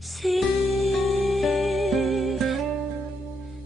Seni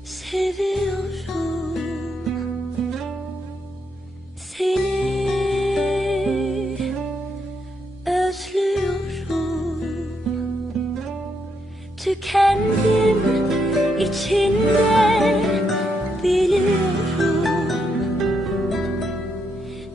seviyorum Seni özlüyorum Tükendim içinde biliyorum.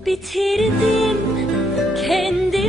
Bitirdim kendi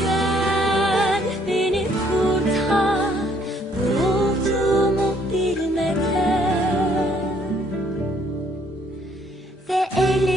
Gel beni kurtar Doğduğumu bilmeden. Ve eli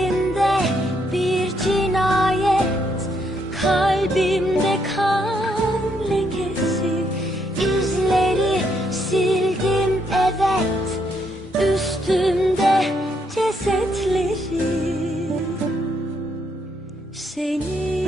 Seni.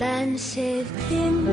Ben sevdim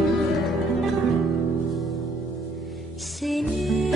Seni.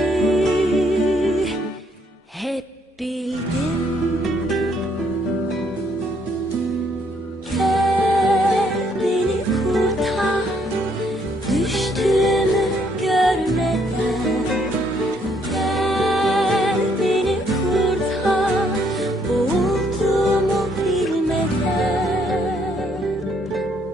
Hep bildim.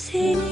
C'est nu,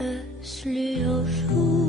euh, au jour.